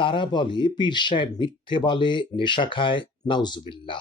তারা বলে, পীর সাহেব মিথ্যে বলে, নেশা খায় নাউজবিল্লা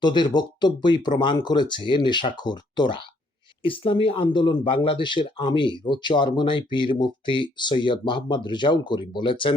তোদের বক্তব্যই প্রমাণ করেছে, নেশাখোর তোরা। ইসলামী আন্দোলন বাংলাদেশের আমির ও চরমনাই পীর মুফতি সৈয়দ মোহাম্মদ রেজাউল করিম বলেছেন,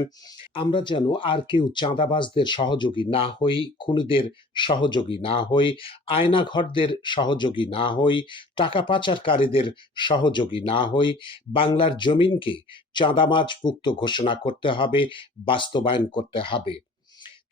আমরা যেন আর কেউ চাঁদাবাজদের সহযোগী না হই, খুনিদের সহযোগী না হই, আয়নাঘরদের সহযোগী না হই, টাকা পাচারকারীদের সহযোগী না হই, বাংলার জমিনকে চাঁদামাজ মুক্ত ঘোষণা করতে হবে, বাস্তবায়ন করতে হবে।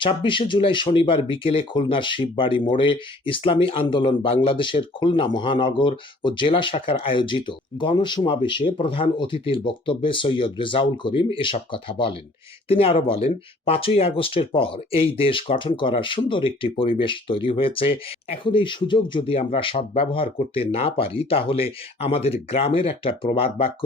ছাব্বিশে জুলাই শনিবার বিকেলে খুলনার শিববাড়ি মোড়ে ইসলামী আন্দোলন বাংলাদেশের খুলনা মহানগর ও জেলা শাখার আয়োজিত গণসমাবেশে প্রধান অতিথির বক্তব্যে সৈয়দ রেজাউল করিম এসব কথা বলেন। তিনি আরও বলেন, পাঁচই আগস্টের পর এই দেশ গঠন করার সুন্দর একটি পরিবেশ তৈরি হয়েছে। এখন এই সুযোগ যদি আমরা সদ্ব্যবহার করতে না পারি, তাহলে আমাদের গ্রামের একটা প্রবাদ বাক্য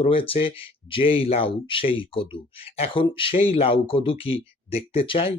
রয়েছে, যেই লাউ সেই কদু। এখন সেই লাউ কদু কি দেখতে চাই?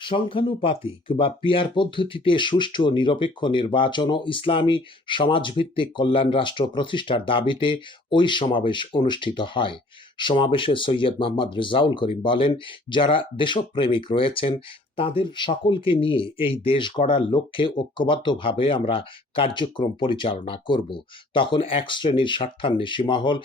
সংখ্যানুপাতিক বা পিয়ার পদ্ধতিতে সুষ্ঠু ও নিরপেক্ষ নির্বাচন ও ইসলামী সমাজভিত্তিক কল্যাণ রাষ্ট্র প্রতিষ্ঠার দাবিতে ওই সমাবেশ অনুষ্ঠিত হয়। সমাবেশে সৈয়দ মোহাম্মদ রেজাউল করিম বলেন, যারা দেশপ্রেমিক রয়েছেন, তাদের সকলকে নিয়ে এই দেশ গড়ার লক্ষ্যে ঐক্যবদ্ধভাবে আমরা কার্যক্রম পরিচালনা করব। তখন এক শ্রেণির স্বার্থান্বেষী মহল,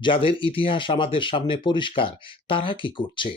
যাদের ইতিহাস আমাদের সামনে পরিষ্কার, তারা কি করছে?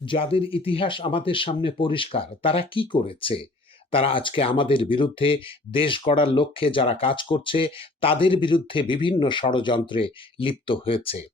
যাদের ইতিহাস আমাদের সামনে পরিষ্কার, তারা কি করেছে? তারা আজকে আমাদের বিরুদ্ধে দেশ গড়ার লক্ষ্যে যারা কাজ করছে, তাদের বিরুদ্ধে বিভিন্ন ষড়যন্ত্রে লিপ্ত হয়েছে।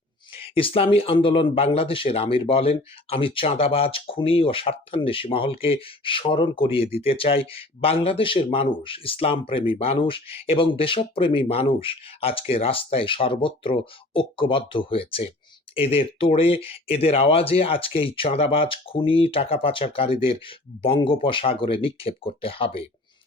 ইসলামী আন্দোলন বাংলাদেশের আমির বলেন, আমি চাঁদাবাজ, খুনি ও স্বার্থান্বেষী মহলকে স্মরণ করিয়ে দিতে চাই। বাংলাদেশের মানুষ ইসলাম প্রেমী মানুষ এবং দেশপ্রেমী মানুষ আজকে রাস্তায় সর্বত্র ঐক্যবদ্ধ হয়েছে। এদের তোড়ে, এদের আওয়াজে আজকে এই চাঁদাবাজ খুনি টাকা পাচারকারীদের বঙ্গোপসাগরে নিক্ষেপ করতে হবে।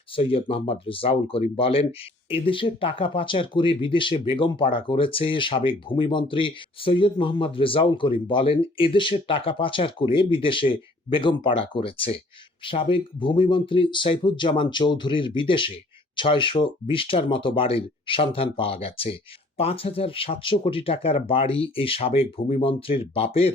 সৈয়দ মোহাম্মদ রেজাউল করিম বলেন এদেশের টাকা পাচার করে বিদেশে বেগম পাড়া করেছে সাবেক ভূমিমন্ত্রী সৈয়দ মোহাম্মদ রেজাউল করিম বলেন এদেশের টাকা পাচার করে বিদেশে বেগম পাড়া করেছে। সাবেক ভূমিমন্ত্রী সাইফুজ্জামান চৌধুরীর বিদেশে ছয়শো বিশটার মতো বাড়ির সন্ধান পাওয়া গেছে। পাঁচ হাজার সাতশো কোটি টাকার বাড়ি এই সাবেক ভূমিমন্ত্রীর বাপের।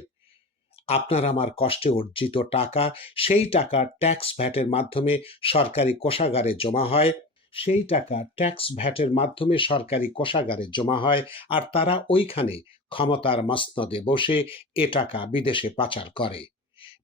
আপনার আমার কষ্টে অর্জিত টাকা, সেই টাকা ট্যাক্স ভ্যাটের মাধ্যমে সরকারি কোষাগারে জমা হয়, সেই টাকা ট্যাক্স ভ্যাটের মাধ্যমে সরকারি কোষাগারে জমা হয়, আর তারা ওইখানে ক্ষমতার মসনদে বসে এ টাকা বিদেশে পাচার করে।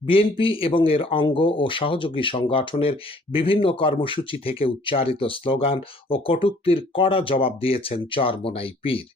বিএনপি এবং এর অঙ্গ ও সহযোগী সংগঠনের বিভিন্ন কর্মসূচি থেকে উচ্চারিত স্লোগান ও কটুক্তির কড়া জবাব দিয়েছেন চরমোনাই পীর।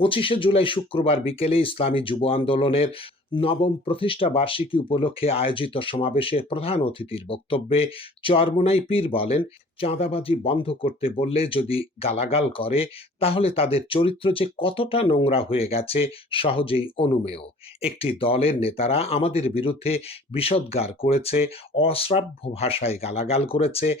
পঁচিশে জুলাই শুক্রবার বিকেলে ইসলামী যুব আন্দোলনের নবম প্রতিষ্ঠা বার্ষিকী উপলক্ষে আয়োজিত সমাবেশে প্রধান অতিথির বক্তব্যে চরমোনাই পীর বলেন, চাঁদাবাজি বন্ধ করতে বললে যদি গালাগাল করে, তাহলে তাদের চরিত্র যে কতটা নোংরা হয়ে গেছে, সহজেই অনুমেয়। একটি দলের নেতারা আমাদের বিরুদ্ধে বিষদগার করেছে, অশ্রাব্য ভাষায় গালাগাল করেছে,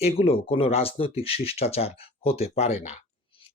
এগুলো কোনো রাজনৈতিক শিষ্টাচার হতে পারে না।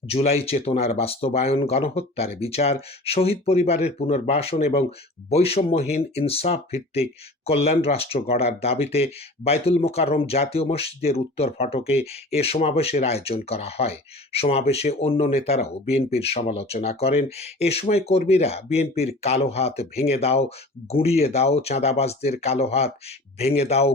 জুলাই চেতনার বাস্তবায়ন, গণহত্যার বিচার, শহীদ পরিবারের পুনর্বাসন এবং বৈষম্যহীন ইনসাফ ভিত্তিক কল্যাণ রাষ্ট্র গড়ার দাবিতে বাইতুল মোকাররম জাতীয় মসজিদের উত্তর ফটকে এ সমাবেশের আয়োজন করা হয়। সমাবেশে অন্য নেতারাও বিএনপির সমালোচনা করেন। এ সময় কর্মীরা বিএনপির কালো হাত ভেঙে দাও, গুড়িয়ে দাও, চাঁদাবাজদের কালো হাত ভেঙে দাও,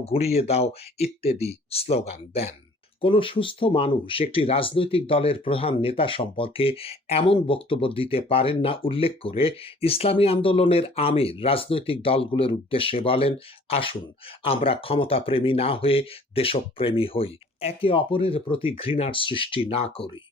গুড়িয়ে দাও ইত্যাদি স্লোগান দেন। কোনো সুস্থ মানুষ একটি রাজনৈতিক দলের প্রধান নেতা সম্পর্কে এমন বক্তব্য দিতে পারেন না উল্লেখ করে ইসলামী আন্দোলনের আমির রাজনৈতিক দলগুলোর উদ্দেশ্যে বলেন, আসুন, আমরা ক্ষমতাপ্রেমী না হয়ে দেশপ্রেমী হই। একে অপরের প্রতি ঘৃণার সৃষ্টি না করি।